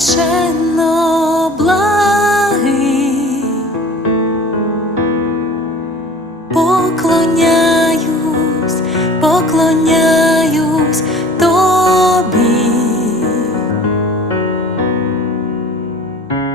нескінченно благий, поклоняюсь, тобі,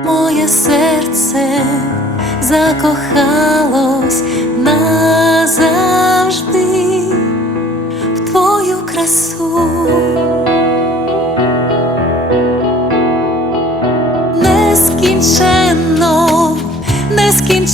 моє серце закохалось назавжди.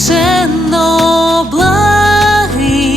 Нескінченно благий.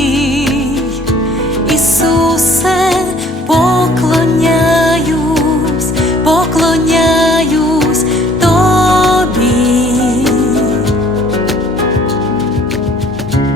Ісусе, поклоняюсь, поклоняюсь тобі,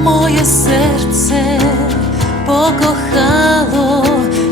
моє серце покохало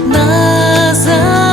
назавжди.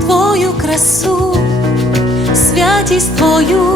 Твою красу, святість твою,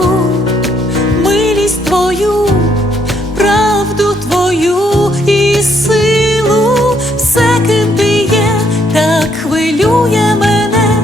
силу, все кипіє, так хвилює мене,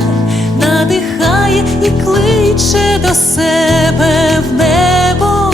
надихає і кличе до себе в небо.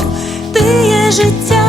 Ти є життя,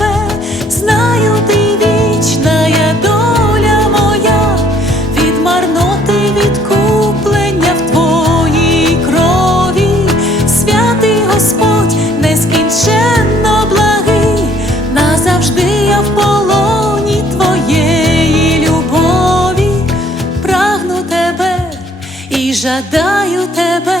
жадаю тебе,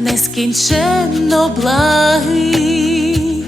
нескінченно благий.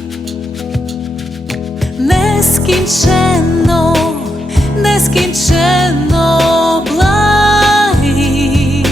Нескінченно, нескінченно благий,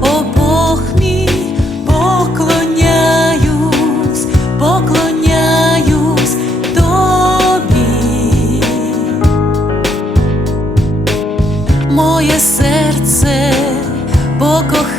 о Бог мій, поклоняюсь, поклоняюсь тобі, моє серце покохало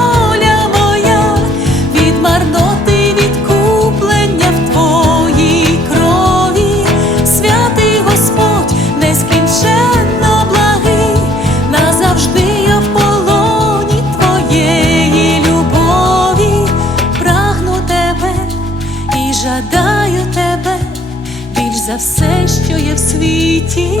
за все, що є в світі,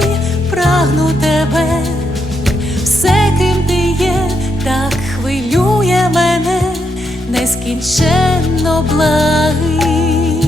прагну тебе. Все, ким ти є, так хвилює мене, нескінченно благий,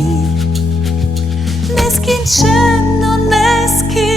нескінченно, нескінченно,